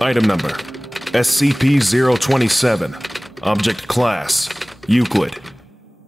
Item number SCP-027 Object Class Euclid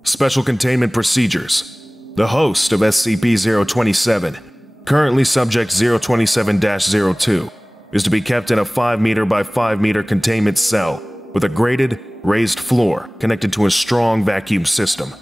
Special Containment Procedures The host of SCP-027, currently Subject 027-02, is to be kept in a 5 meter by 5 meter containment cell with a grated, raised floor connected to a strong vacuum system.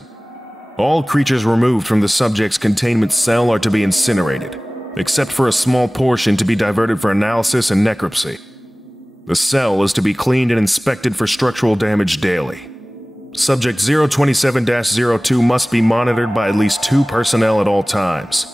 All creatures removed from the subject's containment cell are to be incinerated, except for a small portion to be diverted for analysis and necropsy. The cell is to be cleaned and inspected for structural damage daily. Subject 027-02 must be monitored by at least two personnel at all times.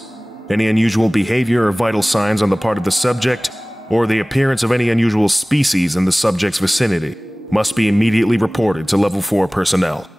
Any unusual behavior or vital signs on the part of the subject, or the appearance of any unusual species in the subject's vicinity, must be immediately reported to Level 4 personnel.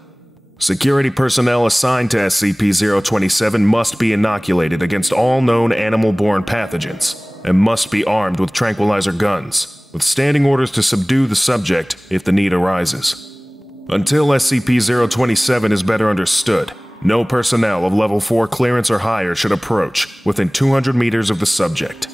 Security personnel assigned to SCP-027 must be inoculated against all known animal-borne pathogens, and must be armed with tranquilizer guns, with standing orders to subdue the subject if the need arises. Until SCP-027 is better understood, no personnel of Level 4 clearance or higher should approach within 200 meters of the subject.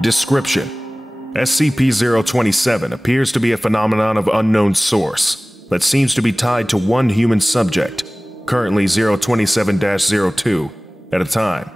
Description SCP-027 appears to be a phenomenon of unknown source that seems to be tied to one human subject, currently 027-02, at a time.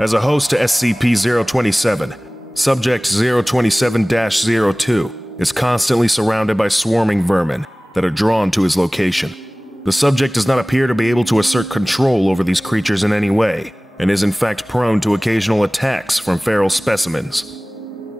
As a host to SCP-027, Subject 027-02 is constantly surrounded by swarming vermin that are drawn to his location. The subject does not appear to be able to assert control over these creatures in any way, and is in fact prone to occasional attacks from feral specimens.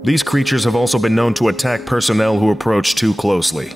These creatures have also been known to attack personnel who approach too closely.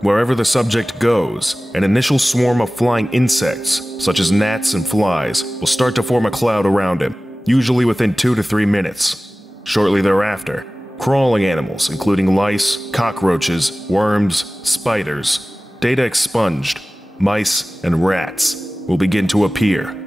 Wherever the subject goes, an initial swarm of flying insects, such as gnats and flies, will start to form a cloud around him, usually within two to three minutes. Shortly thereafter, crawling animals, including lice, cockroaches, worms, spiders, data expunged, mice, and rats, will begin to appear.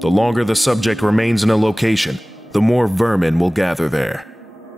The longer the subject remains in a location, the more vermin will gather there.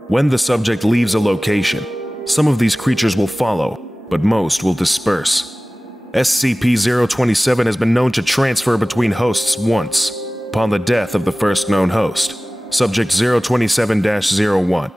When the subject leaves a location, some of these creatures will follow, but most will disperse. SCP-027 has been known to transfer between hosts once, upon the death of the first known host. Subject 027-01.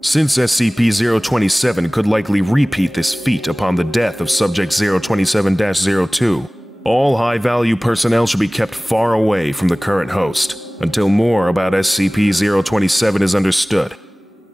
Since SCP-027 could likely repeat this feat upon the death of Subject 027-02, all high-value personnel should be kept far away from the current host until more about SCP-027 is understood.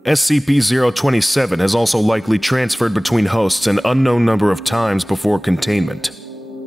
SCP-027 has also likely transferred between hosts an unknown number of times before containment.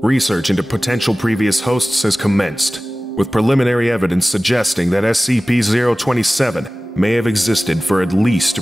Research into potential previous hosts has commenced, with preliminary evidence suggesting that SCP-027 may have existed for at least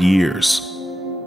years.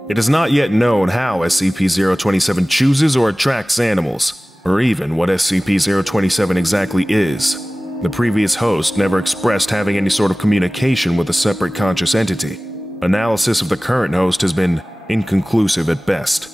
It is not yet known how SCP-027 chooses or attracts animals, or even what SCP-027 exactly is. The previous host never expressed having any sort of communication with a separate conscious entity. Analysis of the current host has been inconclusive at best.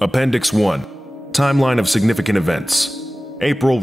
Appendix 1 Timeline of Significant Events April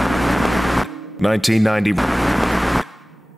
1990.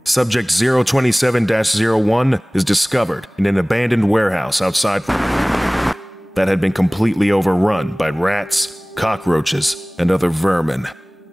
Subject 027-01 is discovered in an abandoned warehouse outside that had been completely overrun by rats, cockroaches, and other vermin,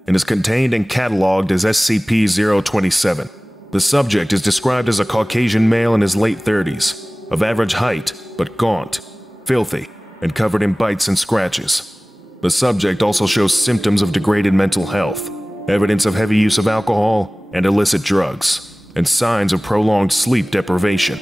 and is contained and cataloged as SCP-027. The subject is described as a Caucasian male in his late 30s, of average height, but gaunt, filthy, and covered in bites and scratches. The subject also shows symptoms of degraded mental health, evidence of heavy use of alcohol and illicit drugs, and signs of prolonged sleep deprivation.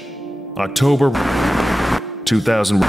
October 2000.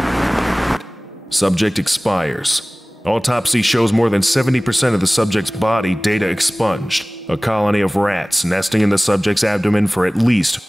Subject expires. Autopsy shows more than 70% of the subject's body data expunged, a colony of rats nesting in the subject's abdomen for at least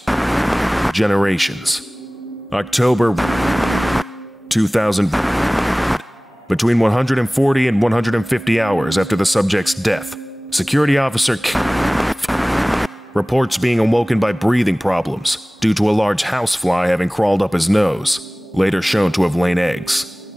generations. October 2000. Between 140 and 150 hours after the subject's death, Security Officer reports being awoken by breathing problems due to a large housefly having crawled up his nose, later shown to have laid eggs.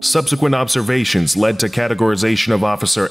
Subsequent observations led to categorization of Officer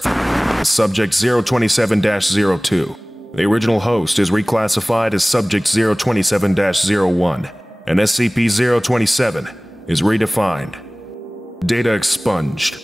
Subject 027-02. The original host is reclassified as Subject 027-01, and SCP-027 is redefined. Data expunged.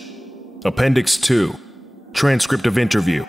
Appendix 2 Transcript of Interview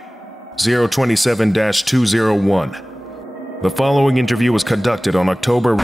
027-201. The following interview was conducted on October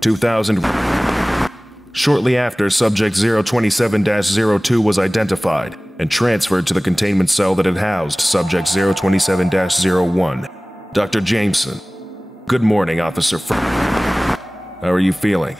2000. Shortly after, Subject 027 02 was identified and transferred to the containment cell that had housed Subject 027 01. Dr. Jameson. Good morning, Officer. Fr- How are you feeling?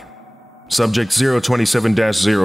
Subject 027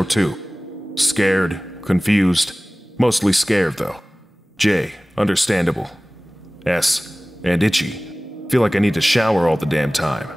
02. Scared, confused, mostly scared though. J. Understandable. S. And itchy. Feel like I need to shower all the damn time.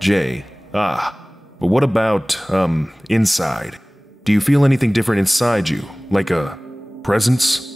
J. Ah. But what about, um, inside? Do you feel anything different inside you? Like a presence?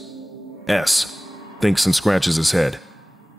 S. Thinks and scratches his head.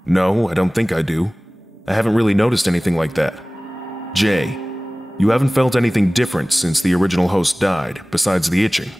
No, I don't think I do. I haven't really noticed anything like that. J. You haven't felt anything different since the original host died, besides the itching.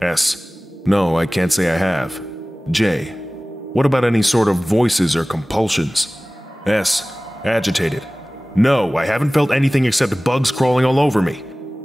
S. No, I can't say I have. J. What about any sort of voices or compulsions? S. Agitated. No, I haven't felt anything except bugs crawling all over me.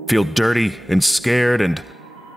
Feel dirty and scared and.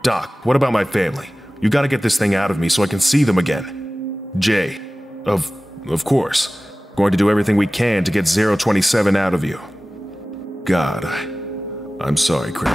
Doc, what about my family? You gotta get this thing out of me so I can see them again. J. Of. of course. Going to do everything we can to get 027 out of you. God, I, I'm sorry, Chris.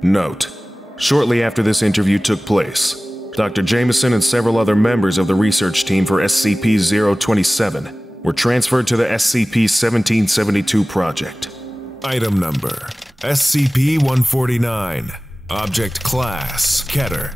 Note. Shortly after this interview took place, Dr. Jameson and several other members of the research team for SCP-027 were transferred to the SCP-1772 project. Item number SCP-149 Object Class Keter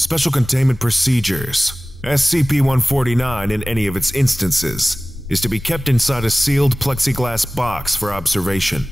Special Containment Procedures SCP-149 in any of its instances is to be kept inside a sealed plexiglass box for observation.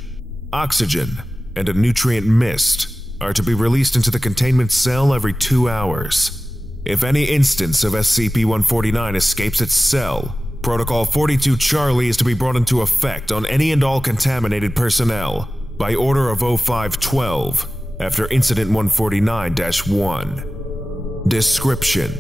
Oxygen and a nutrient mist are to be released into the containment cell every two hours. If any instance of SCP-149 escapes its cell, Protocol 42 Charlie is to be brought into effect on any and all contaminated personnel by order of 0512 after Incident 149-1. Description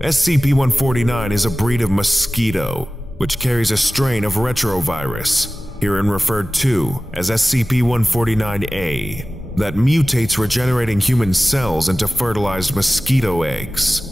SCP-149 is a breed of mosquito which carries a strain of retrovirus, herein referred to as SCP-149-A that mutates regenerating human cells into fertilized mosquito eggs.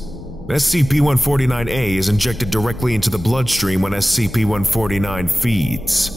SCP-149-A is injected directly into the bloodstream when SCP-149 feeds.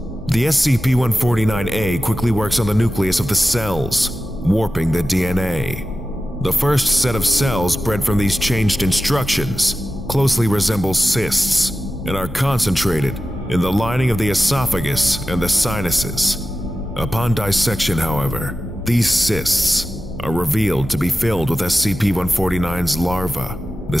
The SCP-149-A quickly works on the nucleus of the cells, warping the DNA. The first set of cells bred from these changed instructions closely resemble cysts and are concentrated in the lining of the esophagus and the sinuses. Upon dissection, however, these cysts are revealed to be filled with SCP-149's larva, the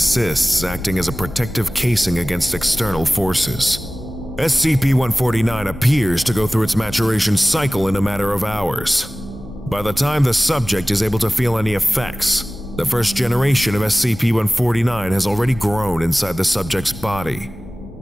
cysts acting as a protective casing against external forces. SCP-149 appears to go through its maturation cycle in a matter of hours. By the time the subject is able to feel any effects, the first generation of SCP-149 has already grown inside the subject's body.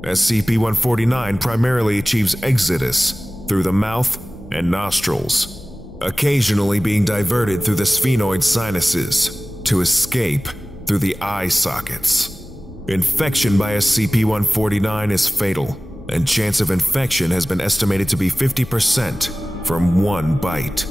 SCP-149 primarily achieves exodus through the mouth and nostrils, occasionally being diverted through the sphenoid sinuses to escape through the eye sockets. Infection by SCP-149 is fatal, and chance of infection has been estimated to be 50% from one bite.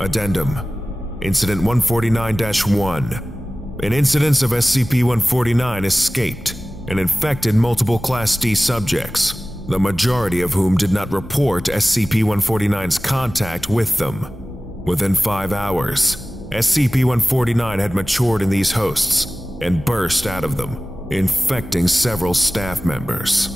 Addendum Incident 149-1 An incidence of SCP-149 escaped and infected multiple Class D subjects, the majority of whom did not report SCP-149's contact with them. Within five hours, SCP-149 had matured in these hosts and burst out of them, infecting several staff members.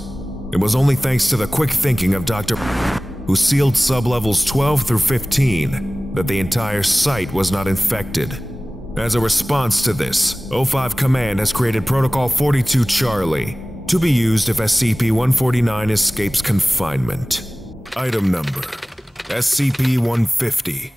It was only thanks to the quick thinking of Dr. who sealed sublevels 12 through 15 that the entire site was not infected. As a response to this, O5 Command has created Protocol 42 Charlie, to be used if SCP-149 escapes confinement. Item number SCP-150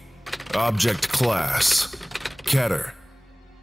Object Class Keter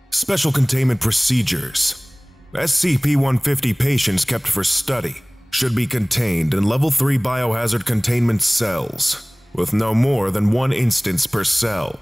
Special Containment Procedures SCP-150 patients kept for study should be contained in Level 3 biohazard containment cells, with no more than one instance per cell.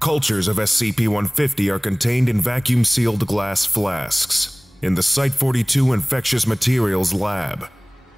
Cultures of SCP-150 are contained in vacuum-sealed glass flasks in the Site-42 Infectious Materials Lab.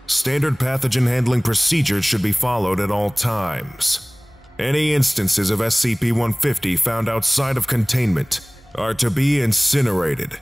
Standard pathogen handling procedures should be followed at all times. Any instances of SCP-150 found outside of containment are to be incinerated.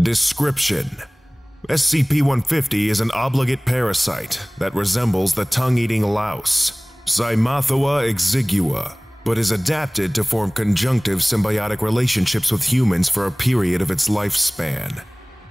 Description SCP-150 is an obligate parasite that resembles the tongue-eating louse, Cymothoa exigua, but is adapted to form conjunctive symbiotic relationships with humans for a period of its lifespan.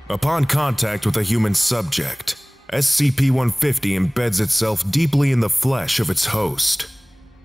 Upon contact with a human subject, SCP-150 embeds itself deeply in the flesh of its host.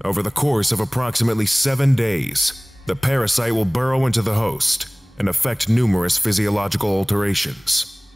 Over the course of approximately seven days, the parasite will burrow into the host and affect numerous physiological alterations.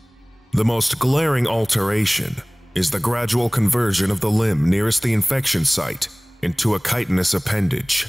The most glaring alteration is the gradual conversion of the limb nearest the infection site into a chitinous appendage.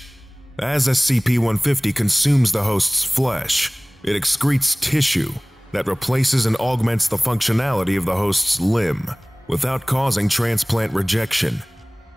As SCP-150 consumes the host's flesh, it excretes tissue that replaces and augments the functionality of the host's limb without causing transplant rejection.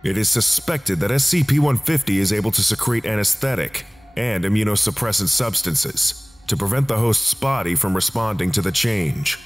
It is suspected that SCP-150 is able to secrete anesthetic and immunosuppressant substances to prevent the host's body from responding to the change.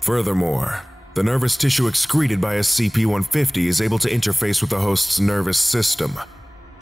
Furthermore, the nervous tissue excreted by SCP-150 is able to interface with the host's nervous system.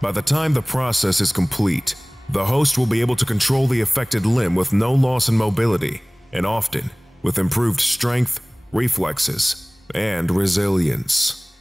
By the time the process is complete, the host will be able to control the affected limb with no loss in mobility, and often with improved strength, reflexes, and resilience.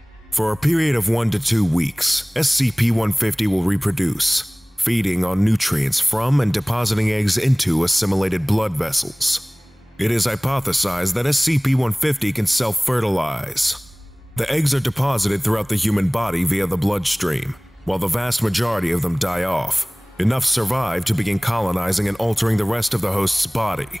For a period of one to two weeks, SCP-150 will reproduce, feeding on nutrients from and depositing eggs into assimilated blood vessels. It is hypothesized that SCP-150 can self-fertilize. The eggs are deposited throughout the human body via the bloodstream, while the vast majority of them die off. Enough survive to begin colonizing and altering the rest of the host's body.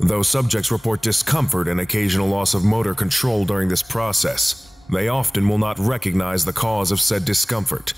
Though subjects report discomfort and occasional loss of motor control during this process, they often will not recognize the cause of said discomfort.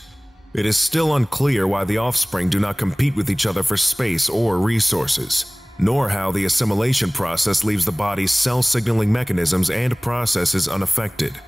It is still unclear why the offspring do not compete with each other for space or resources nor how the assimilation process leaves the body's cell signaling mechanisms and processes unaffected.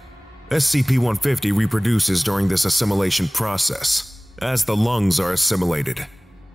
SCP-150 reproduces during this assimilation process, as the lungs are assimilated.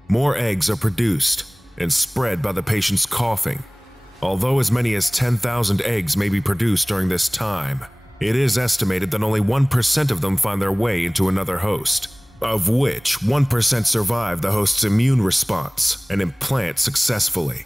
More eggs are produced and spread by the patient's coughing. Although as many as 10,000 eggs may be produced during this time, it is estimated that only 1% of them find their way into another host of which 1% survive the host's immune response and implant successfully.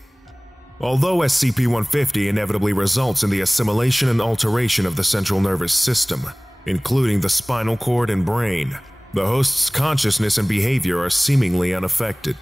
Although SCP-150 inevitably results in the assimilation and alteration of the central nervous system, including the spinal cord and brain, the host's consciousness and behavior are seemingly unaffected.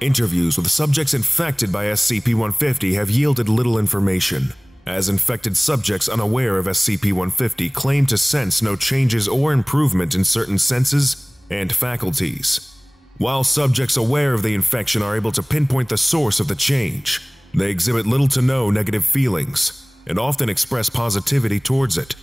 Interviews with subjects infected by SCP-150 have yielded little information, as infected subjects unaware of SCP-150 claim to sense no changes or improvement in certain senses and faculties. While subjects aware of the infection are able to pinpoint the source of the change, they exhibit little to no negative feelings and often express positivity towards it.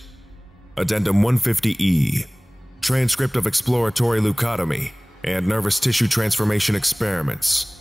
Addendum 150E Transcript of exploratory leucotomy and nervous tissue transformation experiments.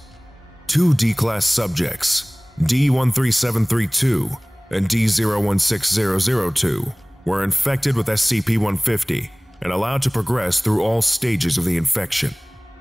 Two D-class subjects, D13732 and D016002, were infected with SCP-150 and allowed to progress through all stages of the infection.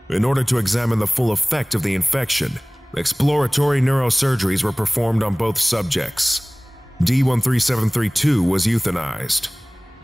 In order to examine the full effect of the infection, exploratory neurosurgeries were performed on both subjects. D13732 was euthanized.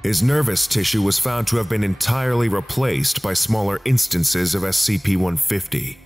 His nervous tissue was found to have been entirely replaced by smaller instances of SCP-150.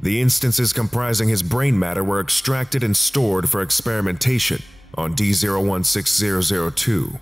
The instances comprising his brain matter were extracted and stored for experimentation on D016002.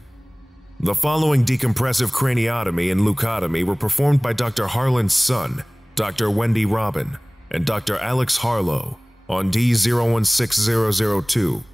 The following decompressive craniotomy and leucotomy were performed by Dr. Harlan's son, Dr. Wendy Robin, and Dr. Alex Harlow on D016002.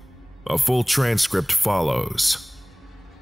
A full transcript follows.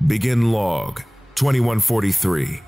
Begin log 2143.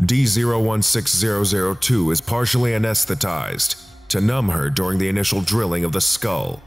D016002 is partially anesthetized to numb her during the initial drilling of the skull.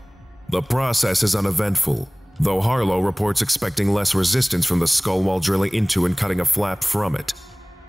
The process is uneventful though Harlow reports expecting less resistance from the skull while drilling into and cutting a flap from it.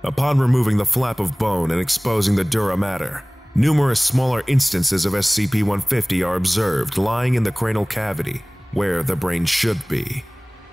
Upon removing the flap of bone and exposing the dura mater, numerous smaller instances of SCP-150 are observed lying in the cranial cavity, where the brain should be.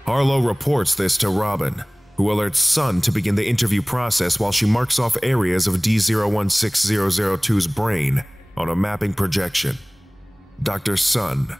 Harlow reports this to Robin, who alerts Sun to begin the interview process while she marks off areas of D016002's brain on a mapping projection. Dr. Sun,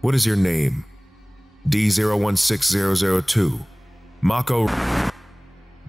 what is your name? D016002. Mako.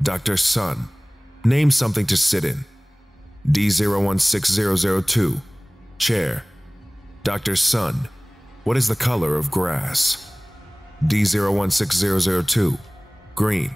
Dr. Sun. Name something to sit in. D016002. Chair. Dr. Sun. What is the color of grass? D016002. Green.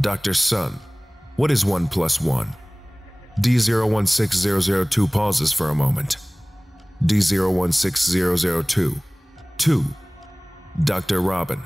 Dr. Sun. What is 1 plus 1? D016002 pauses for a moment. D016002. 2. Dr. Robin,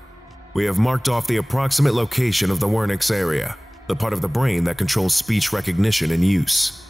we have marked off the approximate location of the Wernicke's area, the part of the brain that controls speech recognition and use.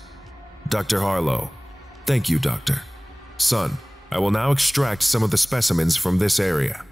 Dr. Harlow, thank you, Doctor. Sun, I will now extract some of the specimens from this area.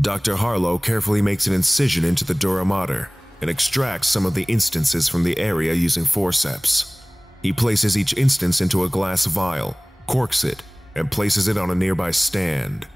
Dr. Harlow carefully makes an incision into the dura mater and extracts some of the instances from the area using forceps. He places each instance into a glass vial, corks it, and places it on a nearby stand.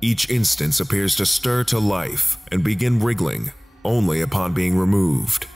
Each instance appears to stir to life and begin wriggling only upon being removed.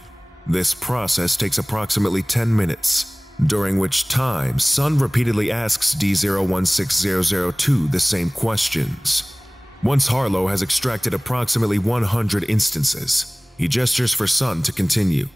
This process takes approximately 10 minutes, during which time Sun repeatedly asks D016002 the same questions. Once Harlow has extracted approximately 100 instances, he gestures for Sun to continue.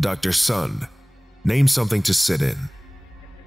Dr. Sun, name something to sit in.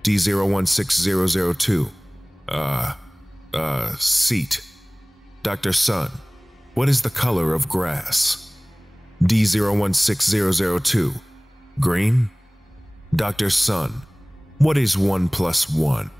D016002, uh, uh, seat. Dr. Sun, what is the color of grass? D016002, green? Dr. Sun, what is 1 plus 1?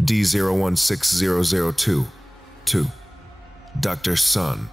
D016002, 2. Dr. Sun,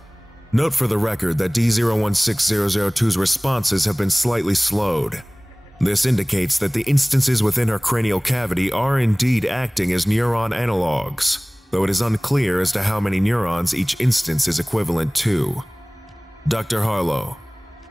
note for the record that D016002's responses have been slightly slowed. This indicates that the instances within her cranial cavity are indeed acting as neuron analogs, though it is unclear as to how many neurons each instance is equivalent to. Dr. Harlow,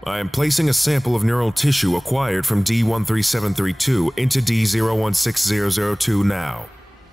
I am placing a sample of neural tissue acquired from D13732 into D016002 now.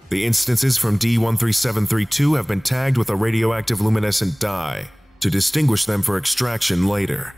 The instances from D13732 have been tagged with a radioactive luminescent dye to distinguish them for extraction later.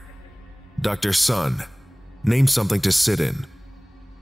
Dr. Sun, name something to sit in.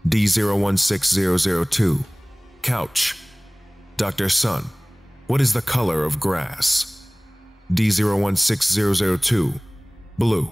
D016002, couch. Dr. Sun, what is the color of grass? D016002, blue.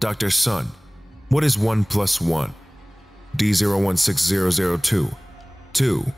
Dr. Sun, what is 1 plus 1? D016002, 2.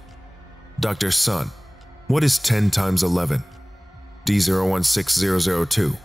Dr. Sun, what is 10 times 11? D016002,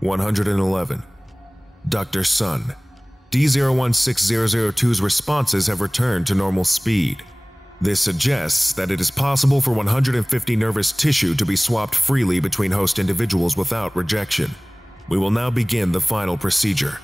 111. Dr. Sun, D016002's responses have returned to normal speed. This suggests that it is possible for 150 nervous tissue to be swapped freely between host individuals without rejection. We will now begin the final procedure.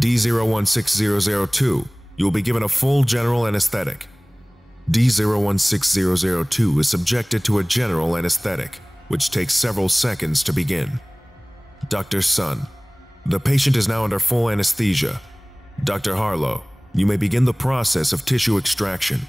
D016002, you will be given a full general anesthetic. D016002 is subjected to a general anesthetic, which takes several seconds to begin. Dr. Sun, the patient is now under full anesthesia. Dr. Harlow, you may begin the process of tissue extraction.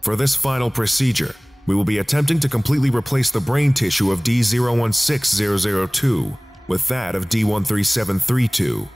For this final procedure, we will be attempting to completely replace the brain tissue of D016002 with that of D13732.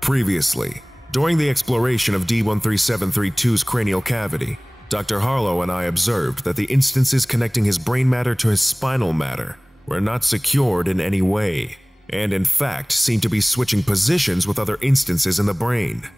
Previously, during the exploration of D13732's cranial cavity, Dr. Harlow and I observed that the instances connecting his brain matter to his spinal matter were not secured in any way, and in fact seemed to be switching positions with other instances in the brain.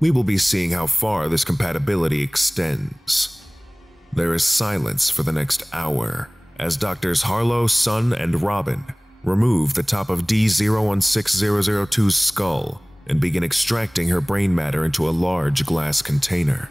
We will be seeing how far this compatibility extends. There is silence for the next hour as Doctors Harlow, Sun, and Robin remove the top of D016002's skull and begin extracting her brain matter into a large glass container.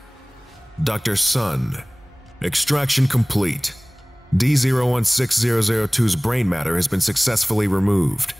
Dr. Sun, extraction complete. D016002's brain matter has been successfully removed.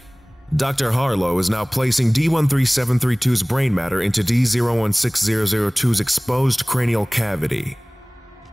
Dr. Harlow is now placing D13732's brain matter into D016002's exposed cranial cavity.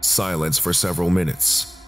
Silence for several minutes.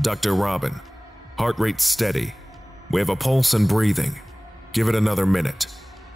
Dr. Robin, heart rate steady. We have a pulse and breathing. Give it another minute.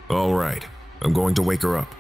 All right, I'm going to wake her up.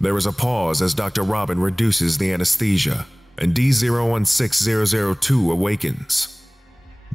There is a pause as Dr. Robin reduces the anesthesia, and D016002 awakens.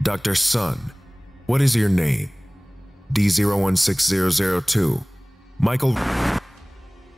Dr. Sun, what is your name? D016002. Michael.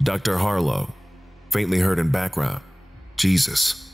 Dr. Harlow, faintly heard in background. Jesus.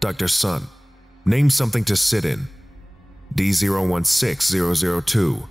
Dr. Sun, name something to sit in. D016002.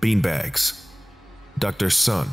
Beanbags. Dr. Sun,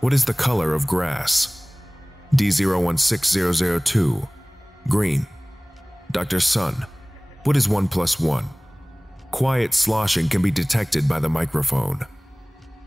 what is the color of grass? D016002. Green. Dr. Sun, what is 1 plus 1? Quiet sloshing can be detected by the microphone.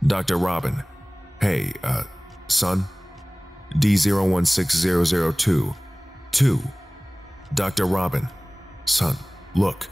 Dr. Robin, hey, uh, Sun? D016002. 2. Dr. Robin, Sun, look.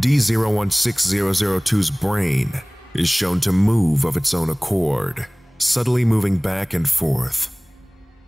D016002's brain is shown to move of its own accord, subtly moving back and forth.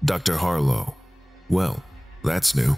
Dr. Harlow, well, that's new.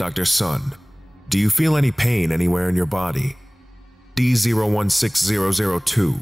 Dr. Sun, do you feel any pain anywhere in your body? D016002,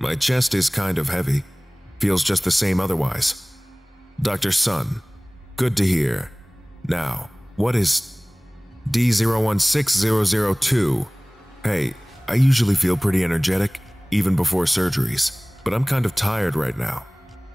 my chest is kind of heavy. Feels just the same otherwise. Dr. Sun, good to hear. Now, what is D016002? Hey, I usually feel pretty energetic, even before surgeries, but I'm kind of tired right now.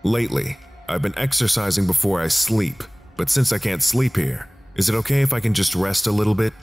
Lately, I've been exercising before I sleep, but since I can't sleep here, is it okay if I can just rest a little bit?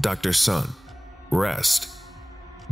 Dr. Sun, rest.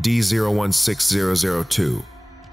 D016002,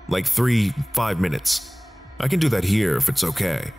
like three, five minutes. I can do that here if it's okay.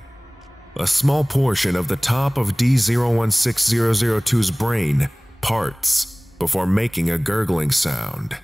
A small portion of the top of D016002's brain parts before making a gurgling sound.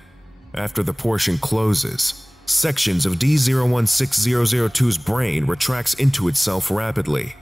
After the portion closes, sections of D016002's brain retracts into itself rapidly.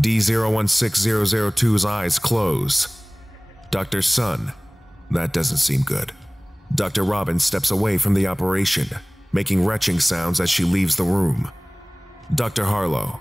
D016002's eyes close. Dr. Sun, that doesn't seem good. Dr. Robin steps away from the operation, making retching sounds as she leaves the room. Dr. Harlow,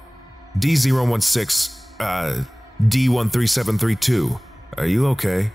D016, uh, D13732, are you okay?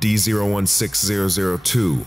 D016002,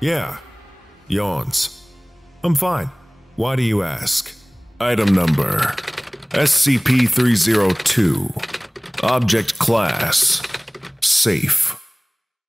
yeah, yawns. I'm fine. Why do you ask? Item number SCP 302. Object Class Safe.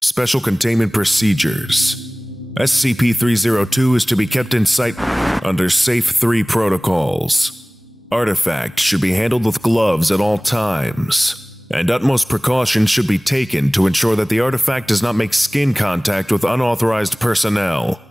Special Containment Procedures. SCP 302 is to be kept in sight under Safe 3 protocols. Artifact should be handled with gloves at all times, and utmost precautions should be taken to ensure that the artifact does not make skin contact with unauthorized personnel.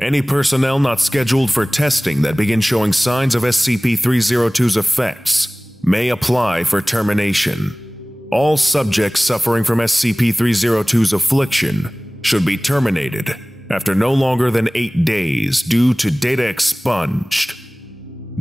Any personnel not scheduled for testing that begin showing signs of SCP 302's effects may apply for termination. All subjects suffering from SCP 302's affliction should be terminated after no longer than 8 days due to data expunged.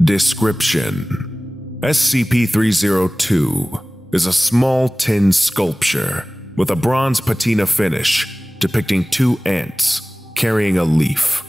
Description SCP 302 is a small tin sculpture with a bronze patina finish depicting two ants carrying a leaf.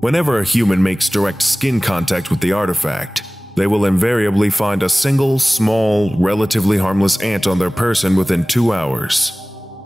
Whenever a human makes direct skin contact with the artifact, they will invariably find a single, small, relatively harmless ant on their person within two hours.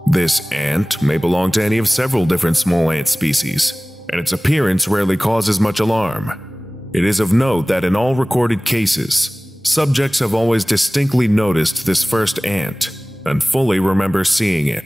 This ant may belong to any of several different small ant species, and its appearance rarely causes much alarm. It is of note that in all recorded cases, subjects have always distinctly noticed this first ant and fully remember seeing it.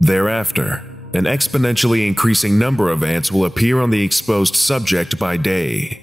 Thereafter, an exponentially increasing number of ants will appear on the exposed subject by day.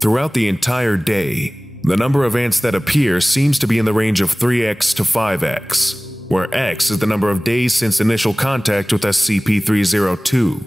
Throughout the entire day, the number of ants that appear seems to be in the range of 3x to 5x, where x is the number of days since initial contact with SCP-302.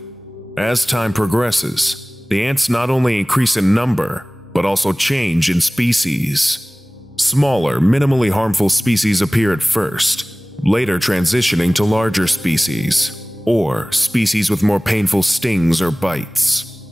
As time progresses, the ants not only increase in number, but also change in species. Smaller, minimally harmful species appear at first, later transitioning to larger species, or species with more painful stings or bites.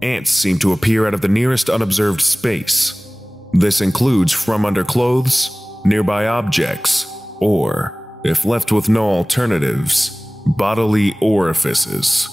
Ants seem to appear out of the nearest unobserved space. This includes from under clothes, nearby objects, or, if left with no alternatives, bodily orifices.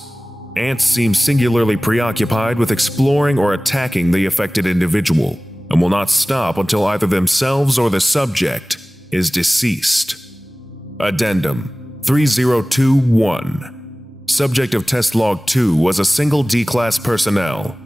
Ants seem singularly preoccupied with exploring or attacking the affected individual, and will not stop until either themselves or the subject is deceased. Addendum 3021 Subject of Test Log 2 was a single D class personnel.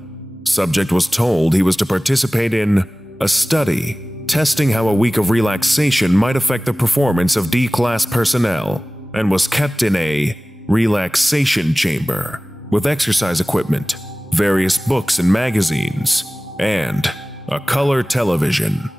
Subject was told he was to participate in a study testing how a week of relaxation might affect the performance of D class personnel, and was kept in a relaxation chamber with exercise equipment, various books and magazines, and a color television.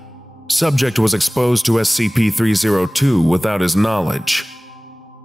Subject was exposed to SCP-302 without his knowledge.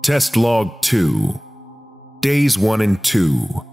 Test Log 2 Days 1 and 2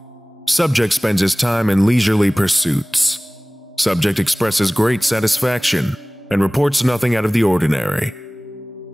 Subject spends his time in leisurely pursuits. Subject expresses great satisfaction and reports nothing out of the ordinary.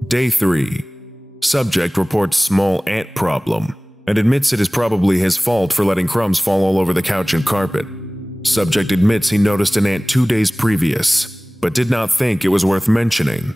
Day 3 Subject reports small ant problem and admits it is probably his fault for letting crumbs fall all over the couch and carpet. Subject admits he noticed an ant two days previous, but did not think it was worth mentioning.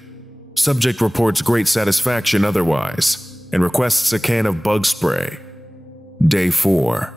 Subject reports great satisfaction otherwise and requests a can of bug spray. Day 4.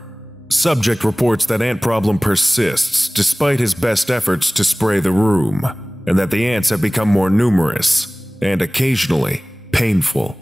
Subject reports that ant problem persists despite his best efforts to spray the room, and that the ants have become more numerous and occasionally painful.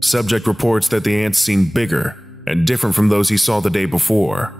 Subject reports that the ants seem bigger and different from those he saw the day before.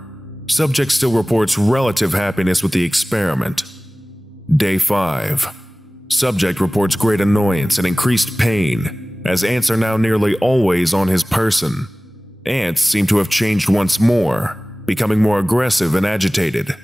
Subject still reports relative happiness with the experiment. Day 5. Subject reports great annoyance and increased pain, as ants are now nearly always on his person. Ants seem to have changed once more, becoming more aggressive and agitated.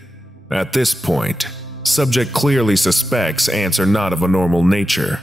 At this point, subject clearly suspects ants are not of a normal nature.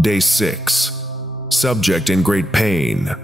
Day 6. Subject in great pain.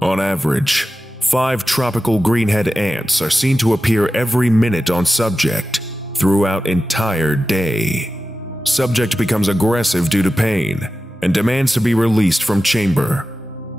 On average, five tropical greenhead ants are seen to appear every minute on subject throughout entire day. Subject becomes aggressive due to pain and demands to be released from chamber.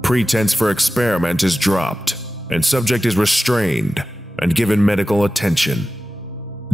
Pretense for experiment is dropped, and subject is restrained and given medical attention.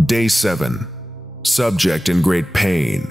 Day 7. Subject in great pain.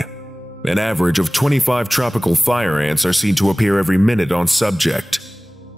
An average of 25 tropical fire ants are seen to appear every minute on subject.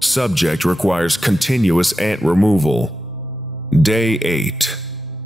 Subject requires continuous ant removal. Day 8.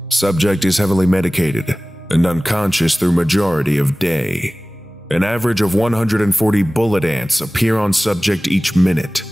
Subject is heavily medicated and unconscious through majority of day. An average of 140 bullet ants appear on subject each minute.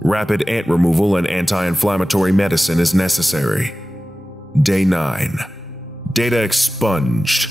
Rapid ant removal and anti-inflammatory medicine is necessary. Day 9. Data expunged.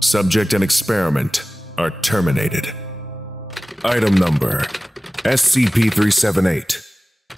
Subject and experiment are terminated. Item number SCP-378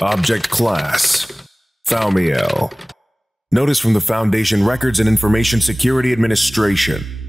Object Class Thaumiel Notice from the Foundation Records and Information Security Administration.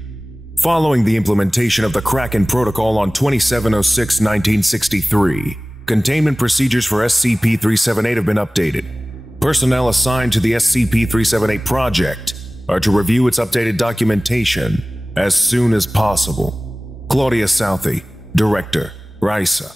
Following the implementation of the Kraken Protocol on 2706-1963, containment procedures for SCP-378 have been updated. Personnel assigned to the SCP-378 project are to review its updated documentation as soon as possible. Claudia Southey, Director, RISA.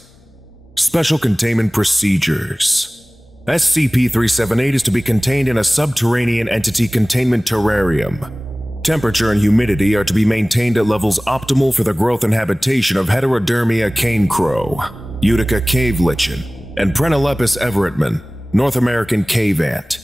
Special Containment Procedures SCP-378 is to be contained in a subterranean entity containment terrarium. Temperature and humidity are to be maintained at levels optimal for the growth and habitation of Heterodermia canecrow, Utica cave lichen, and Prenolepis everettman, North American cave ant.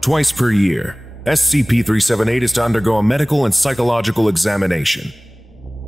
Twice per year, SCP-378 is to undergo a medical and psychological examination.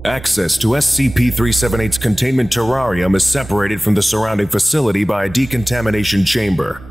Access to SCP-378's containment terrarium is separated from the surrounding facility by a decontamination chamber.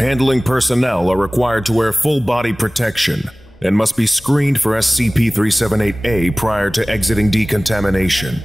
Handling personnel are required to wear full body protection and must be screened for SCP-378-A prior to exiting decontamination.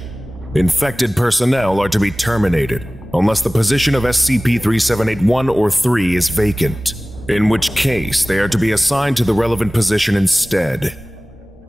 Infected personnel are to be terminated unless the position of SCP-378-1 or 3 is vacant, in which case they are to be assigned to the relevant position instead.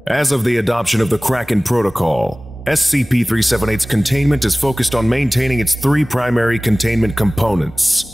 As of the adoption of the Kraken Protocol, SCP-378's containment is focused on maintaining its three primary containment components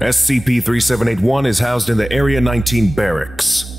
SCP-3781 is housed in the Area 19 barracks.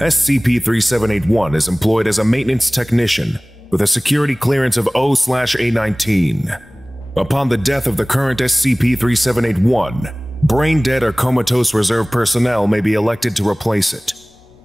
SCP-3781 is employed as a maintenance technician with a security clearance of O-A19. Upon the death of the current SCP-3781, brain-dead or comatose reserve personnel may be elected to replace it.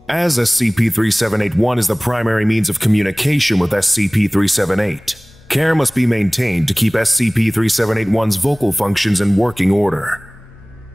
As SCP-3781 is the primary means of communication with SCP-378, care must be maintained to keep SCP-3781's vocal functions in working order.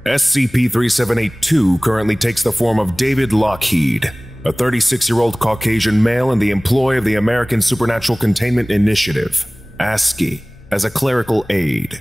SCP-3782 currently takes the form of David Lockheed, a 36-year-old Caucasian male in the employ of the American Supernatural Containment Initiative, ASCII, as a clerical aide,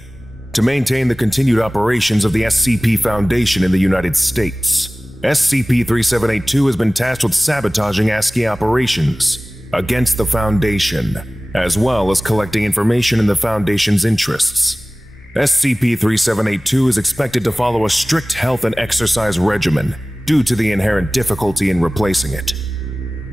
to maintain the continued operations of the SCP Foundation in the United States. SCP-3782 has been tasked with sabotaging ASCII operations against the Foundation, as well as collecting information in the Foundation's interests. SCP-3782 is expected to follow a strict health and exercise regimen due to the inherent difficulty in replacing it.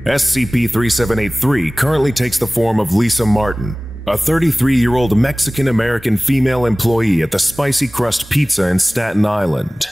SCP-3783 currently takes the form of Lisa Martin, a 33-year-old Mexican-American female employee at the Spicy Crust Pizza in Staten Island.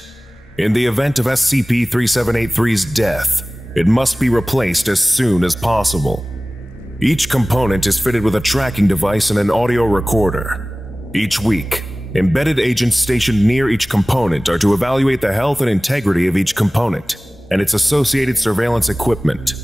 In the event of SCP-3783's death, it must be replaced as soon as possible. Each component is fitted with a tracking device and an audio recorder. Each week, Embedded agents stationed near each component are to evaluate the health and integrity of each component and its associated surveillance equipment.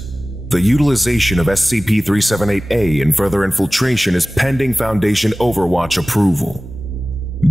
The utilization of SCP-378-A in further infiltration is pending Foundation Overwatch approval.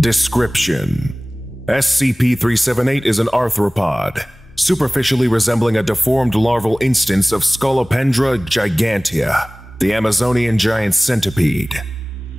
Description SCP-378 is an arthropod, superficially resembling a deformed larval instance of Scolopendra gigantea, the Amazonian giant centipede.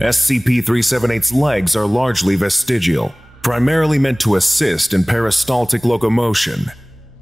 SCP-378's legs are largely vestigial, primarily meant to assist in peristaltic locomotion.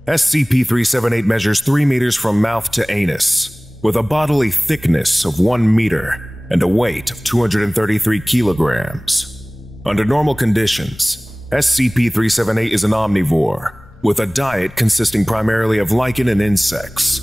SCP-378 measures 3 meters from mouth to anus, with a bodily thickness of 1 meter and a weight of 233 kilograms. Under normal conditions, SCP-378 is an omnivore, with a diet consisting primarily of lichen and insects.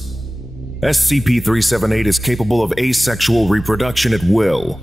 SCP-378 is capable of asexual reproduction at will,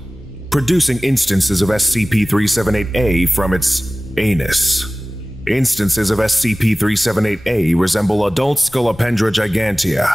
producing instances of SCP-378-A from its anus. Instances of SCP-378-A resemble adult Scolopendra gigantea.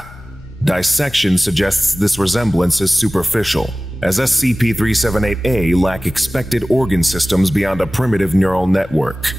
Dissection suggests this resemblance is superficial, as SCP-378-A lack expected organ systems beyond a primitive neural network.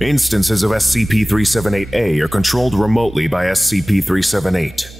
Instances of SCP-378-A are controlled remotely by SCP-378.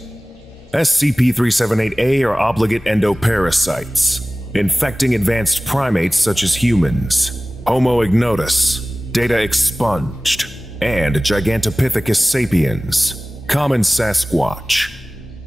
SCP-378-A are obligate endoparasites, infecting advanced primates such as humans, Homo ignotus, data expunged, and Gigantopithecus sapiens, common Sasquatch.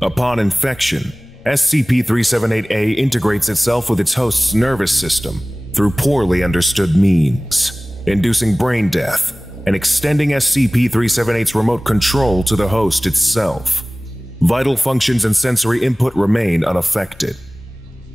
Upon infection, SCP-378-A integrates itself with its host's nervous system through poorly understood means, inducing brain death and extending SCP-378's remote control to the host itself. Vital functions and sensory input remain unaffected.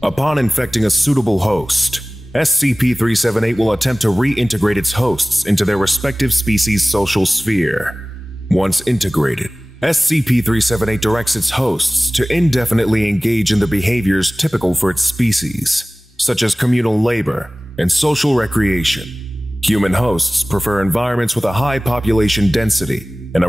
Upon infecting a suitable host, SCP-378 will attempt to reintegrate its hosts into their respective species' social sphere. Once integrated, SCP-378 directs its hosts to indefinitely engage in the behaviors typical for its species, such as communal labor and social recreation. Human hosts prefer environments with a high population density and a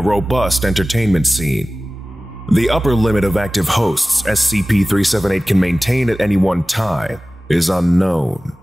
robust entertainment scene. The upper limit of active hosts SCP-378 can maintain at any one time is unknown.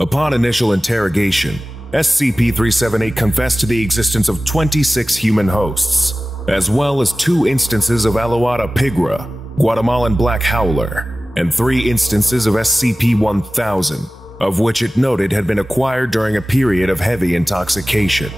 Upon initial interrogation, SCP-378 confessed to the existence of 26 human hosts, as well as two instances of Alouatta pigra, Guatemalan black howler, and three instances of SCP-1000, of which it noted had been acquired during a period of heavy intoxication.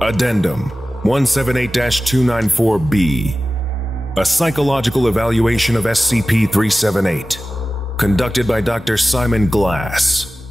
Addendum 178-294-B a psychological evaluation of SCP-378, conducted by Dr. Simon Glass.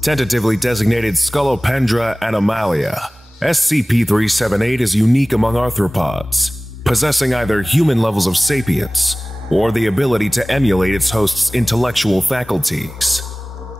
Tentatively designated Scolopendra anomalia, SCP-378 is unique among arthropods, possessing either human levels of sapience or the ability to emulate its host's intellectual faculties.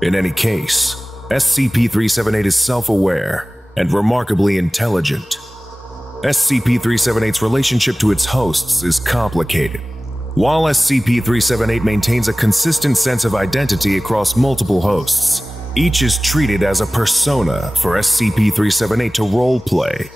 In any case, SCP-378 is self-aware and remarkably intelligent. SCP-378's relationship to its hosts is complicated. While SCP-378 maintains a consistent sense of identity across multiple hosts, each is treated as a persona for SCP-378 to roleplay.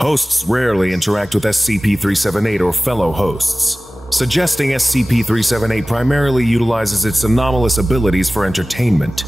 Hosts rarely interact with SCP-378 or fellow hosts, suggesting SCP-378 primarily utilizes its anomalous abilities for entertainment.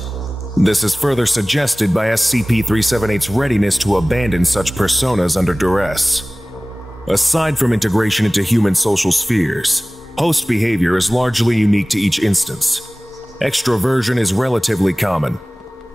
This is further suggested by SCP-378's readiness to abandon such personas under duress. Aside from integration into human social spheres, host behavior is largely unique to each instance. Extroversion is relatively common.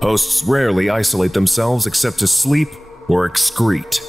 Hosts rarely isolate themselves except to sleep or excrete.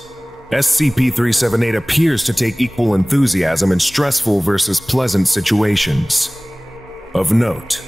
SCP-378 appears to take equal enthusiasm in stressful versus pleasant situations. Of note,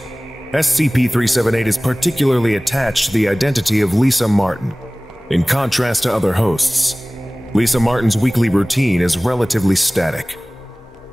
SCP-378 is particularly attached to the identity of Lisa Martin. In contrast to other hosts, Lisa Martin's weekly routine is relatively static.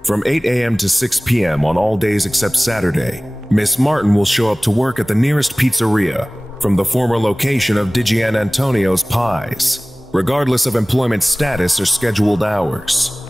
From 8 a.m. to 6 p.m. on all days except Saturday, Miss Martin will show up to work at the nearest pizzeria from the former location of Digian Antonio's Pies, regardless of employment status or scheduled hours.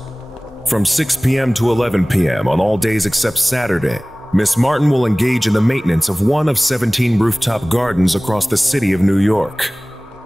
From 6 p.m. to 11 p.m. on all days except Saturday, Miss Martin will engage in the maintenance of one of 17 rooftop gardens across the city of New York.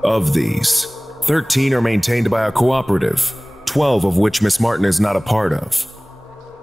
Of these, 13 are maintained by a cooperative, 12 of which Miss Martin is not a part of.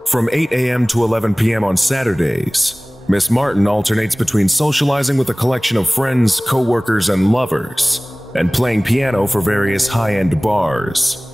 From 8 a.m. to 11 p.m. on Saturdays, Miss Martin alternates between socializing with a collection of friends, co-workers, and lovers, and playing piano for various high-end bars.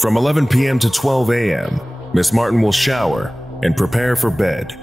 From 11 p.m. to 12 a.m., Miss Martin will shower, and prepare for bed.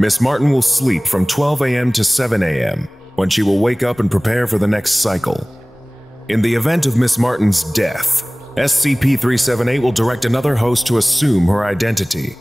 Miss Martin will sleep from 12 a.m. to 7 a.m., when she will wake up and prepare for the next cycle. In the event of Miss Martin's death, SCP-378 will direct another host to assume her identity.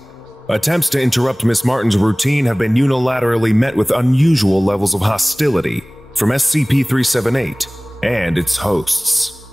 Attempts to interrupt Miss Martin's routine have been unilaterally met with unusual levels of hostility from SCP-378 and its hosts.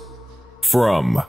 From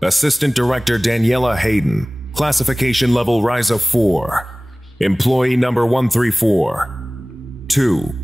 Assistant Director Daniela Hayden, Classification Level Risa 4, Employee Number 134. 2.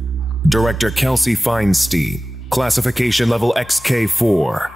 Director Kelsey Feinstein, Classification Level XK4,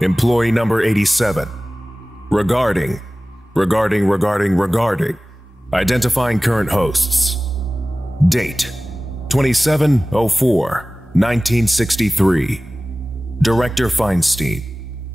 Employee Number 87. Regarding, regarding, regarding, regarding, identifying current hosts. Date 2704 1963. Director Feinstein.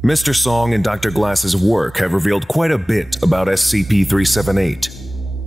Mr. Song and Dr. Glass's work have revealed quite a bit about SCP-378.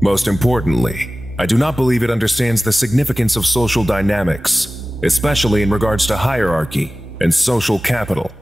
Most importantly, I do not believe it understands the significance of social dynamics, especially in regards to hierarchy and social capital.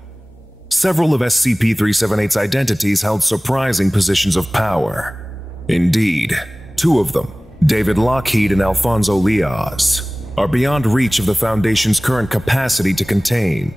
Several of SCP-378's identities held surprising positions of power. Indeed, two of them, David Lockheed and Alfonso Leoz, are beyond reach of the Foundation's current capacity to contain.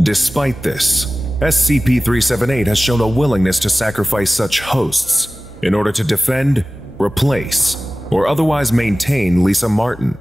Despite this, SCP-378 has shown a willingness to sacrifice such hosts in order to defend, replace, or otherwise maintain Lisa Martin.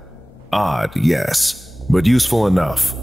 Odd, yes, but useful enough.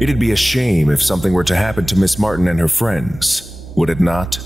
It'd be a shame if something were to happen to Miss Martin and her friends, would it not?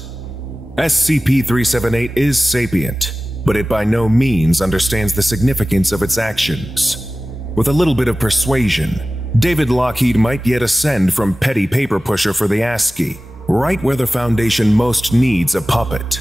SCP-378 is sapient, but it by no means understands the significance of its actions. With a little bit of persuasion, David Lockheed might yet ascend from petty paper pusher for the ASCII, right where the Foundation most needs a puppet.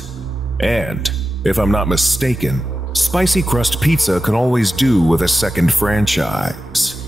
And, if I'm not mistaken, Spicy Crust Pizza can always do with a second franchise.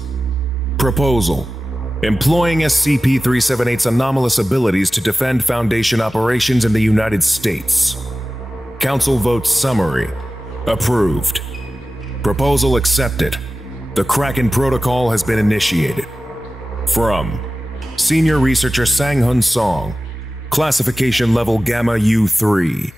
Proposal Employing SCP-378's anomalous abilities to defend Foundation operations in the United States. Council vote summary. Approved. Proposal accepted. The Kraken Protocol has been initiated. From Senior Researcher Sang-Hun Song, Classification Level Gamma U3,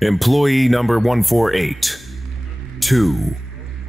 Employee Number 148. 2.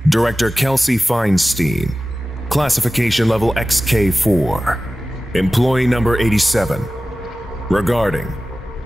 Director Kelsey Feinstein, Classification Level XK4, Employee Number 87. Regarding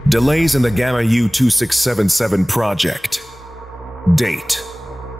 Delays in the Gamma U2677 project. Date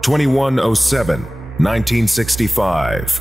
2107 1965.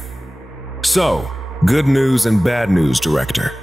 So, good news and bad news, Director.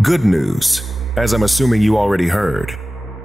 Good news, as I'm assuming you already heard.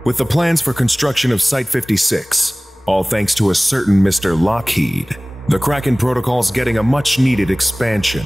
With the plans for construction of Site 56, all thanks to a certain Mr. Lockheed, the Kraken Protocol's getting a much needed expansion.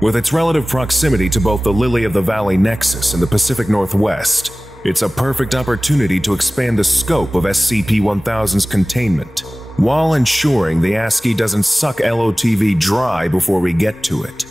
With its relative proximity to both the Lily of the Valley Nexus and the Pacific Northwest, it's a perfect opportunity to expand the scope of SCP-1000's containment while ensuring the ASCII doesn't suck LOTV dry before we get to it.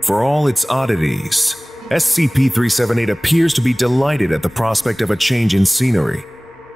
For all its oddities, SCP-378 appears to be delighted at the prospect of a change in scenery.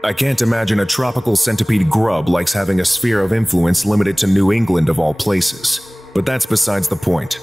I can't imagine a tropical centipede grub likes having a sphere of influence limited to New England of all places, but that's besides the point.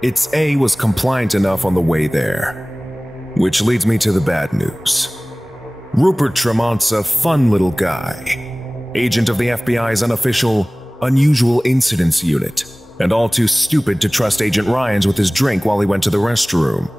Its A was compliant enough on the way there. Which leads me to the bad news. Rupert Tremont's a fun little guy, agent of the FBI's unofficial Unusual Incidents Unit, and all too stupid to trust Agent Ryans with his drink while he went to the restroom.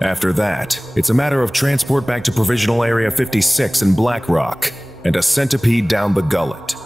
After that, it's a matter of transport back to Provisional Area 56 in Black Rock, and a centipede down the gullet.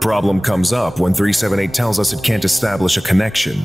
Problem comes up when 378 tells us it can't establish a connection.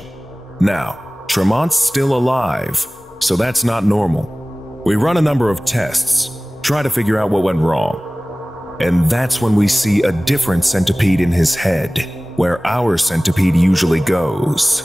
Now, Tremont's still alive, so that's not normal. We run a number of tests, try to figure out what went wrong. And that's when we see a different centipede in his head, where our centipede usually goes.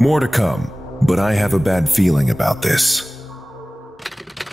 More to come, but I have a bad feeling about this.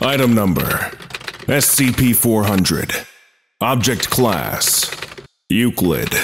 Item number SCP 400. Object Class Euclid.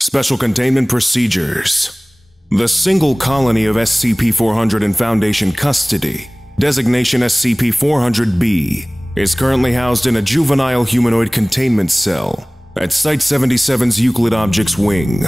Special Containment Procedures. The single colony of SCP 400 in Foundation custody, designation SCP 400B, is currently housed in a juvenile humanoid containment cell at Site 77's Euclid Objects Wing.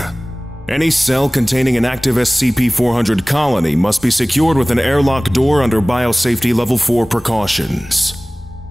Any cell containing an active SCP-400 colony must be secured with an airlock door under biosafety level 4 precautions.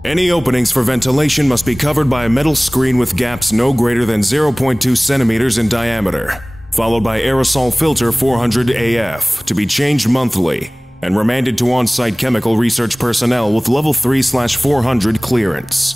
Any openings for ventilation must be covered by a metal screen with gaps no greater than 0.2 centimeters in diameter, followed by aerosol filter 400 AF to be changed monthly and remanded to on-site chemical research personnel with level 3/400 clearance.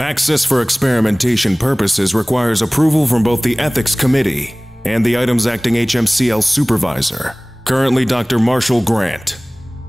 Access for experimentation purposes requires approval from both the Ethics Committee and the item's acting HMCL supervisor, currently Dr. Marshall Grant.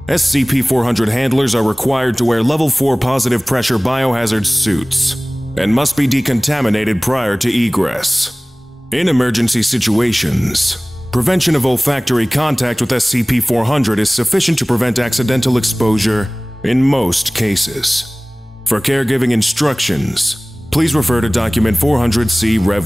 SCP-400 handlers are required to wear level 4 positive pressure biohazard suits and must be decontaminated prior to egress. In emergency situations, prevention of olfactory contact with SCP-400 is sufficient to prevent accidental exposure in most cases. For caregiving instructions, please refer to Document 400C Rev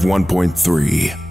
1.3.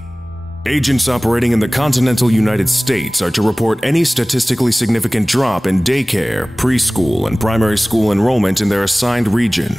Agents operating in the continental United States are to report any statistically significant drop in daycare, preschool, and primary school enrollment in their assigned region.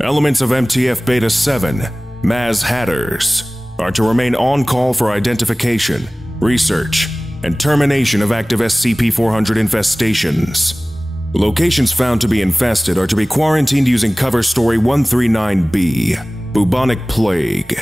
Elements of MTF Beta 7, Maz Hatters, are to remain on call for identification, research, and termination of active SCP-400 infestations. Locations found to be infested are to be quarantined using cover story 139B, Bubonic Plague.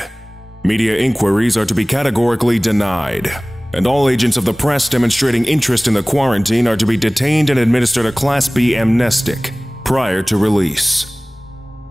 Media inquiries are to be categorically denied, and all agents of the press demonstrating interest in the quarantine are to be detained and administered a Class B amnestic prior to release.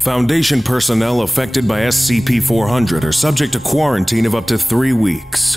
Foundation personnel affected by SCP-400 are subject to quarantine of up to three weeks.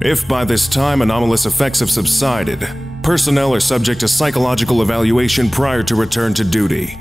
If by this time anomalous effects have subsided, personnel are subject to psychological evaluation prior to return to duty.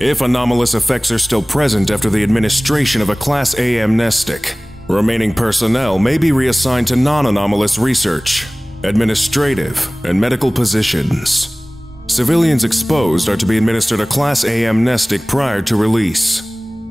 If anomalous effects are still present after the administration of a Class A amnestic, Remaining personnel may be reassigned to non-anomalous research, administrative, and medical positions. Civilians exposed are to be administered a Class A amnestic prior to release.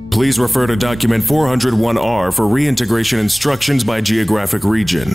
Please refer to Document 401R for reintegration instructions by geographic region.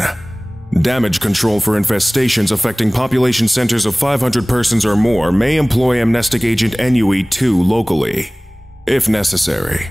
Damage control for infestations affecting population centers of 500 persons or more may employ Amnestic Agent NUE-2 locally, if necessary.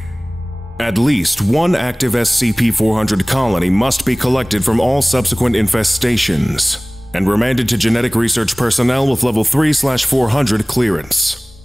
At least one active SCP-400 colony must be collected from all subsequent infestations and remanded to genetic research personnel with level 3-400 clearance.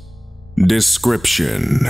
Description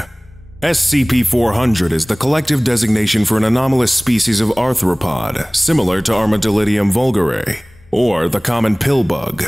SCP-400 is the collective designation for an anomalous species of arthropod similar to Armadillidium vulgare, or the common pill bug.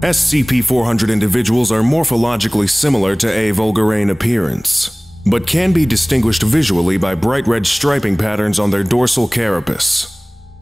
SCP-400 individuals are morphologically similar to A. vulgare in appearance, but can be distinguished visually by bright red striping patterns on their dorsal carapace.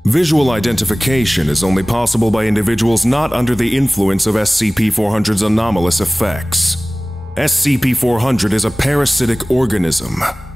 Visual identification is only possible by individuals not under the influence of SCP-400's anomalous effects. SCP-400 is a parasitic organism,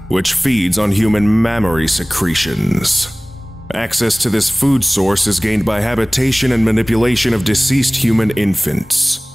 which feeds on human mammary secretions. Access to this food source is gained by habitation and manipulation of deceased human infants.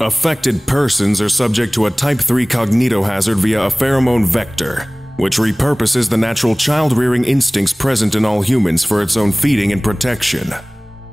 Affected persons are subject to a Type 3 cognitohazard via a pheromone vector, which repurposes the natural child-rearing instincts present in all humans for its own feeding and protection.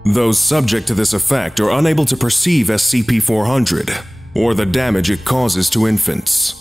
Those subject to this effect are unable to perceive SCP-400, or the damage it causes to infants.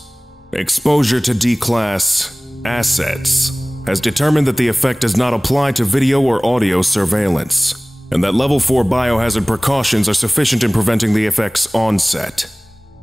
Exposure to D-Class assets has determined that the effect does not apply to video or audio surveillance and that level 4 biohazard precautions are sufficient in preventing the effect's onset.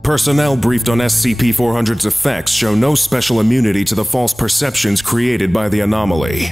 Personnel briefed on SCP-400's effects show no special immunity to the false perceptions created by the anomaly.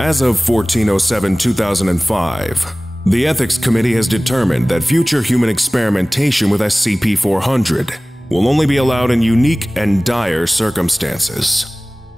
As of 1407-2005, the Ethics Committee has determined that future human experimentation with SCP-400 will only be allowed in unique and dire circumstances.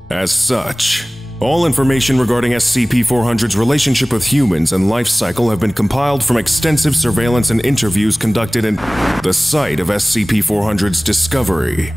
As such, all information regarding SCP-400's relationship with humans and life cycle have been compiled from extensive surveillance and interviews conducted in the site of SCP-400's discovery.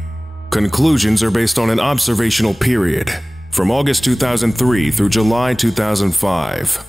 Conclusions are based on an observational period from August 2003 through July 2005.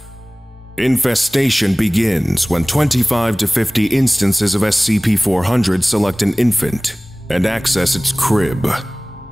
Infestation begins when 25 to 50 instances of SCP-400 select an infant and access its crib.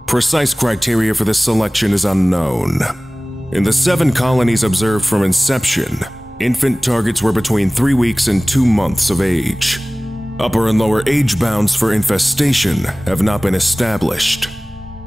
Precise criteria for this selection is unknown. In the seven colonies observed from inception, infant targets were between three weeks and two months of age. Upper and lower age bounds for infestation have not been established.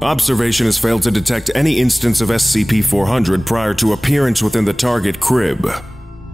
Observation has failed to detect any instance of SCP-400 prior to appearance within the target crib.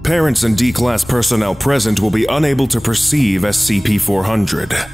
Parents and D-Class personnel present will be unable to perceive SCP-400.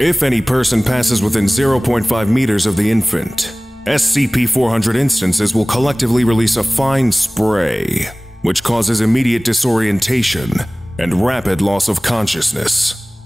If any person passes within 0.5 meters of the infant, SCP 400 instances will collectively release a fine spray, which causes immediate disorientation and rapid loss of consciousness.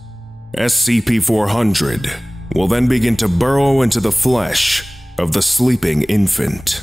SCP 400 will then begin to burrow into the flesh of the sleeping infant.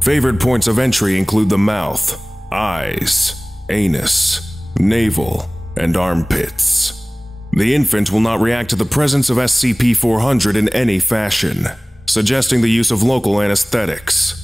Favored points of entry include the mouth, eyes, anus, navel, and armpits. The infant will not react to the presence of SCP 400 in any fashion, suggesting the use of local anesthetics.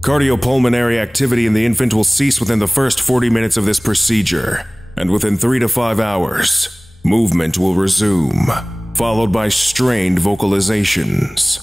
Cardiopulmonary activity in the infant will cease within the first 40 minutes of this procedure, and within 3 to 5 hours, movement will resume, followed by strained vocalizations.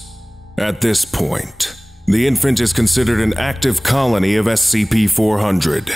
At this point, the infant is considered an active colony of SCP 400.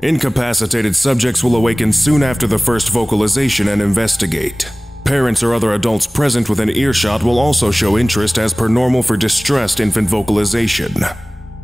Incapacitated subjects will awaken soon after the first vocalization and investigate. Parents or other adults present within earshot will also show interest as per normal for distressed infant vocalization.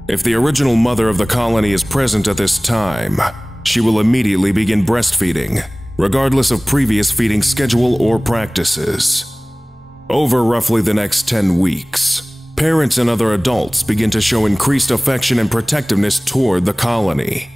If the original mother of the colony is present at this time, she will immediately begin breastfeeding, regardless of previous feeding schedule or practices. Over roughly the next 10 weeks, parents and other adults begin to show increased affection and protectiveness toward the colony.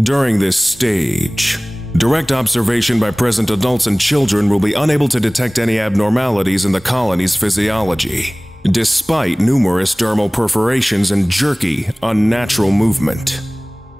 During this stage, direct observation by present adults and children will be unable to detect any abnormalities in the colony's physiology, despite numerous dermal perforations and jerky, unnatural movement.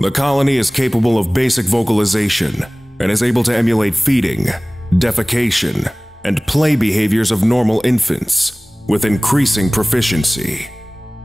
The colony is capable of basic vocalization and is able to emulate feeding, defecation, and play behaviors of normal infants with increasing proficiency.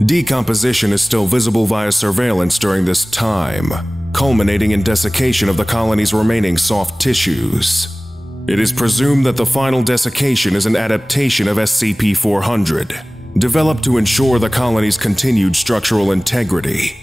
Decomposition is still visible via surveillance during this time, culminating in desiccation of the colony's remaining soft tissues. It is presumed that the final desiccation is an adaptation of SCP-400, developed to ensure the colony's continued structural integrity.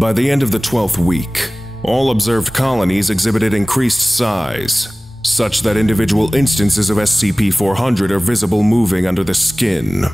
By the end of the 12th week, all observed colonies exhibited increased size, such that individual instances of SCP-400 are visible moving under the skin.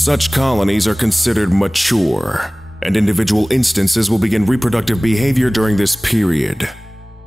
Such colonies are considered mature, and individual instances will begin reproductive behavior during this period.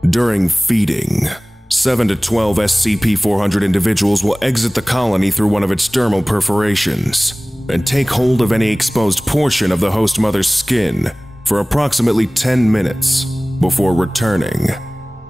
During feeding, 7 to 12 SCP-400 individuals will exit the colony through one of its dermal perforations and take hold of any exposed portion of the host mother's skin for approximately 10 minutes before returning.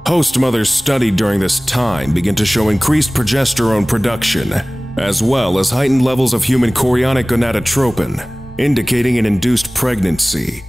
Host mothers studied during this time begin to show increased progesterone production, as well as heightened levels of human chorionic gonadotropin, indicating an induced pregnancy.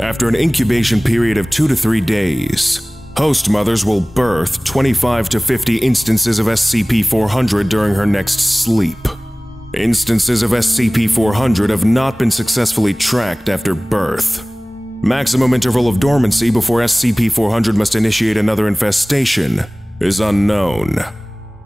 After an incubation period of 2 to 3 days, host mothers will birth 25 to 50 instances of SCP-400 during her next sleep. Instances of SCP-400 have not been successfully tracked after birth. Maximum interval of dormancy before SCP-400 must initiate another infestation is unknown.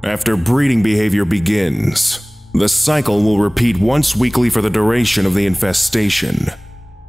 After breeding behavior begins, the cycle will repeat once weekly for the duration of the infestation.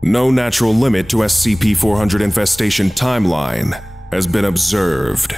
No natural limit to SCP-400 infestation timeline has been observed.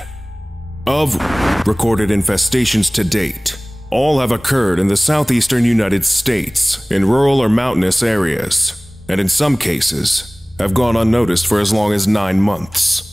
Of recorded infestations to date, all have occurred in the southeastern United States, in rural or mountainous areas, and in some cases, have gone unnoticed for as long as nine months.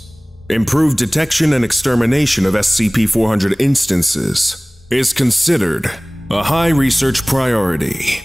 Improved detection and extermination of SCP-400 instances is considered a high research priority.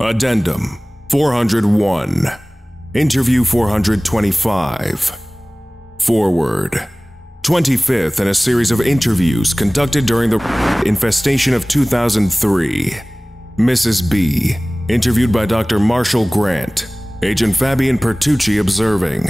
Addendum 401. Interview 425. Forward. 25th in a series of interviews conducted during the infestation of 2003. Mrs. B. Interviewed by Dr. Marshall Grant. Agent Fabian Pertucci observing.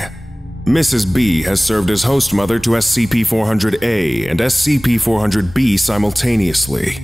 Mrs. B has served as host mother to SCP-400-A and SCP-400-B simultaneously.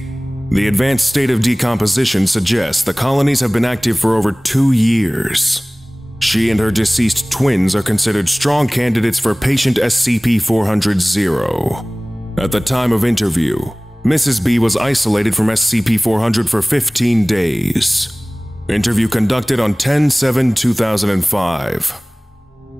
The advanced state of decomposition suggests the colonies have been active for over two years. She and her deceased twins are considered strong candidates for patient SCP-400-0. At the time of interview, Mrs. B was isolated from SCP-400 for 15 days. Interview conducted on 10-7-2005.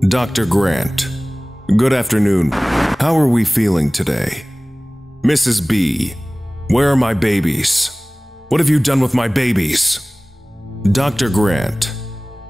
Dr. Grant. Good afternoon. How are we feeling today? Mrs. B. Where are my babies? What have you done with my babies? Dr. Grant,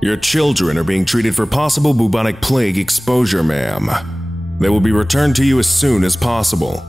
your children are being treated for possible bubonic plague exposure, ma'am. They will be returned to you as soon as possible.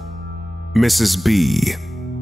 Mrs. B.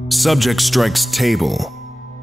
Subject strikes table.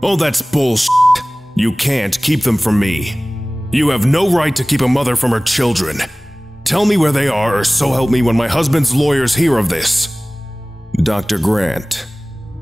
Oh, that's bullshit. You can't keep them from me. You have no right to keep a mother from her children. Tell me where they are, or so help me when my husband's lawyers hear of this. Dr. Grant,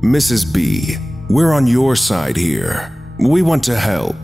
Mrs. B, we're on your side here. We want to help.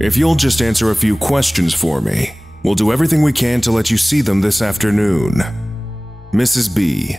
If you'll just answer a few questions for me, we'll do everything we can to let you see them this afternoon. Mrs. B,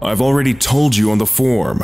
I've already told you on the form.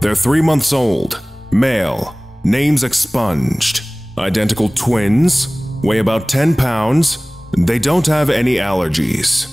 They're three months old, male, names expunged, identical twins, weigh about 10 pounds, they don't have any allergies.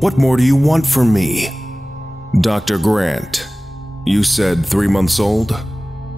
What more do you want from me? Dr. Grant, you said three months old?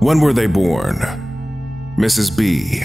When were they born? Mrs. B,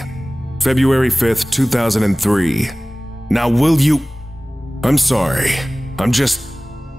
February 5th, 2003. Now, will you. I'm sorry. I'm just.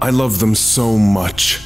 I love them so much.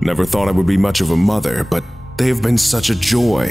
Never thought I would be much of a mother, but they have been such a joy.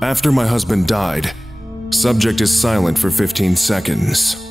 After my husband died, subject is silent for 15 seconds.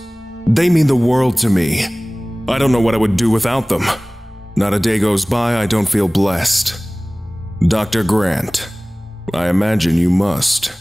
They mean the world to me. I don't know what I would do without them. Not a day goes by I don't feel blessed. Dr. Grant, I imagine you must.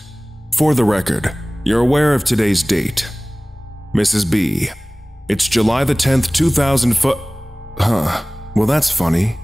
For the record, you're aware of today's date. Mrs. B, it's July the 10th, 2000 Huh, well that's funny.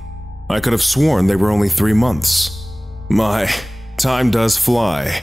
I could have sworn they were only three months. My, time does fly.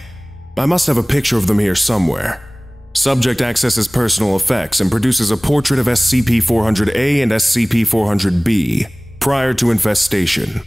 I must have a picture of them here somewhere. Subject accesses personal effects and produces a portrait of SCP-400-A and SCP-400-B prior to infestation.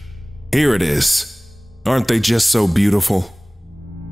Here it is. Aren't they just so beautiful?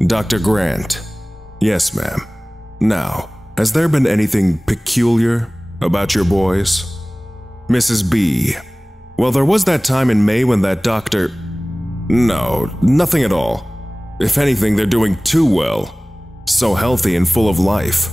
Dr. Grant. Yes, ma'am. Now, has there been anything peculiar about your boys? Mrs. B. Well, there was that time in May when that doctor. No, nothing at all. If anything, they're doing too well. So healthy and full of life.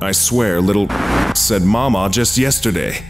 I swear, little said Mama just yesterday.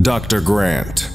Dr. Grant.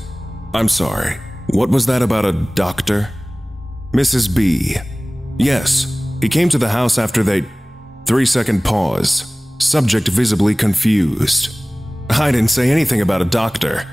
I'm sorry. What was that about a doctor? Mrs. B. Yes, he came to the house after they. Three second pause. Subject visibly confused. I didn't say anything about a doctor.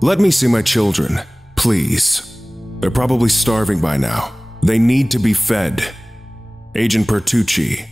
Let me see my children, please. They're probably starving by now. They need to be fed. Agent Pertucci.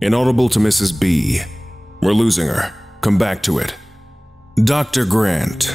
Inaudible to Mrs. B. We're losing her. Come back to it. Dr. Grant.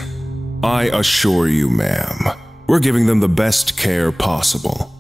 I assure you, ma'am, we're giving them the best care possible.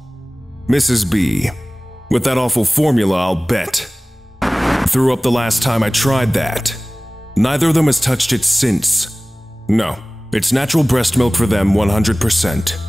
Mrs. B. With that awful formula, I'll bet. Threw up the last time I tried that. Neither of them has touched it since. No, it's natural breast milk for them 100%.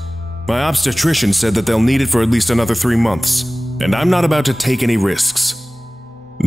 My obstetrician said that they'll need it for at least another three months, and I'm not about to take any risks.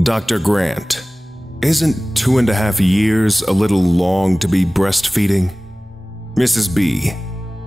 Dr. Grant, isn't two and a half years a little long to be breastfeeding? Mrs. B,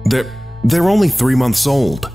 they're, they're only three months old.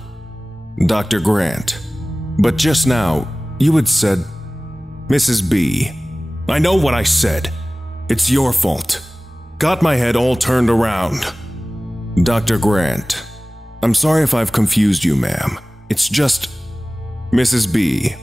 Dr. Grant, but just now, you had said, Mrs. B, I know what I said. It's your fault. Got my head all turned around. Dr. Grant, I'm sorry if I've confused you, ma'am. It's just. Mrs. B,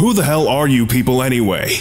who the hell are you people anyway?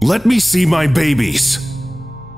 Let me see my babies.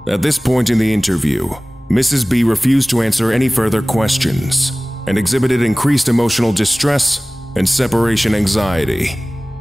At this point in the interview, Mrs. B refused to answer any further questions and exhibited increased emotional distress and separation anxiety.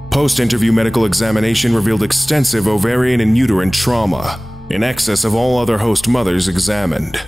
Post interview medical examination revealed extensive ovarian and uterine trauma, in excess of all other host mothers examined.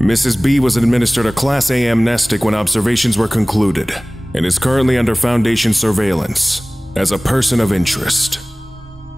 Mrs. B was administered a Class A amnestic when observations were concluded and is currently under Foundation surveillance as a person of interest.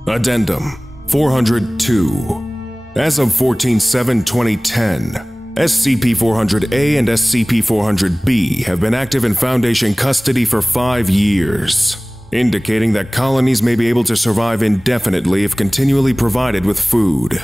Addendum 402 As of 14 7 2010, SCP 400A and SCP 400B have been active in Foundation custody for five years, indicating that colonies may be able to survive indefinitely if continually provided with food.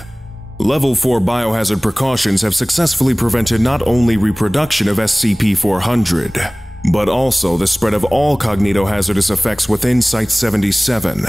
Level 4 biohazard precautions have successfully prevented not only reproduction of SCP 400, but also the spread of all cognitohazardous effects within Site 77.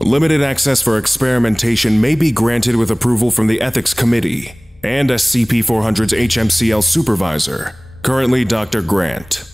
Limited access for experimentation may be granted with approval from the Ethics Committee and SCP-400's HMCL supervisor, currently Dr. Grant.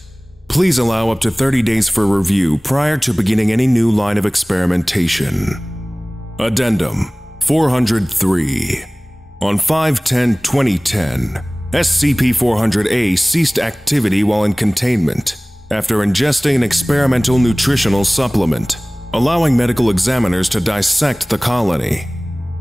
Please allow up to 30 days for review prior to beginning any new line of experimentation. Addendum 403 On 5-10-2010, SCP-400-A ceased activity while in containment after ingesting an experimental nutritional supplement, allowing medical examiners to dissect the colony.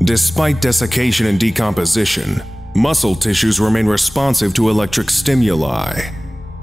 Despite desiccation and decomposition, muscle tissues remain responsive to electric stimuli.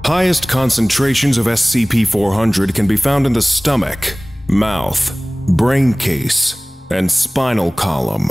Highest concentrations of SCP-400 can be found in the stomach, mouth, brain case, and spinal column.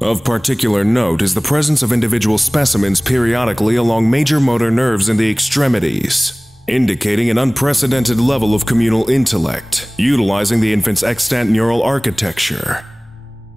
Of particular note is the presence of individual specimens periodically along major motor nerves in the extremities, indicating an unprecedented level of communal intellect, utilizing the infant's extant neural architecture.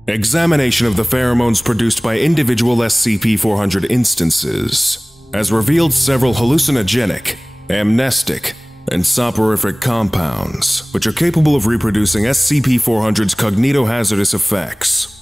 Examination of the pheromones produced by individual SCP-400 instances has revealed several hallucinogenic, amnestic, and soporific compounds, which are capable of reproducing SCP-400's cognitohazardous effects.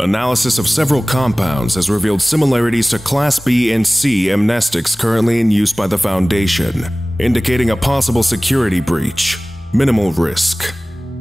Analysis of several compounds has revealed similarities to Class B and C amnestics currently in use by the Foundation, indicating a possible security breach. Minimal risk.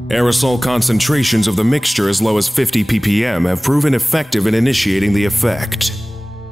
Aerosol concentrations of the mixture as low as 50 ppm have proven effective in initiating the effect.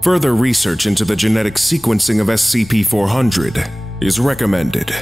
Further research into the genetic sequencing of SCP-400 is recommended.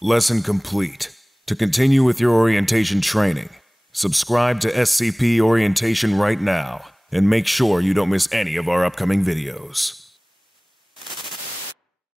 Lesson complete. To continue with your orientation training, subscribe to SCP Orientation right now, and make sure you don't miss any of our upcoming videos.